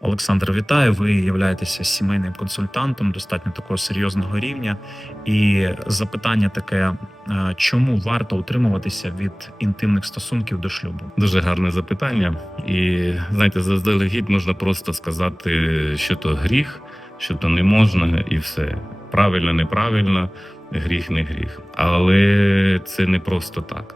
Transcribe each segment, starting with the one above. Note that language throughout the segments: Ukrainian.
Олександр, вітаю. Ви являєтеся сімейним консультантом достатньо такого серйозного рівня. І запитання таке: е, чому варто утримуватися від інтимних стосунків до шлюбу? Дуже гарне запитання. І знаєте, заздалегідь можна просто сказати, що то гріх, що то не можна, і все. Правильно, неправильно, гріх, не гріх. Але це не просто так.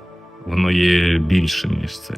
Воно є більшим, ніж це.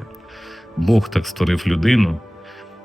Бог так створив людину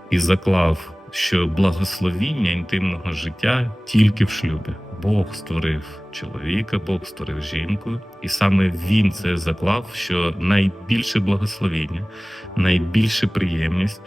і заклав, що благословіння інтимного життя тільки в шлюбі. Бог створив чоловіка, Бог створив жінку, і саме він це заклав, що найбільше благословіння, найбільше приємність,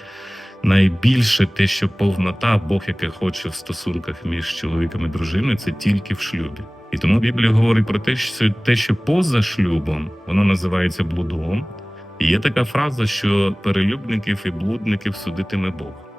найбільше те, що повнота, Бог, яке хоче в стосунках між чоловіком і дружиною, це тільки в шлюбі. І тому Біблія говорить про те, що те, що поза шлюбом, воно називається блудом. Є така фраза, що перелюбників і блудників судитиме Бог.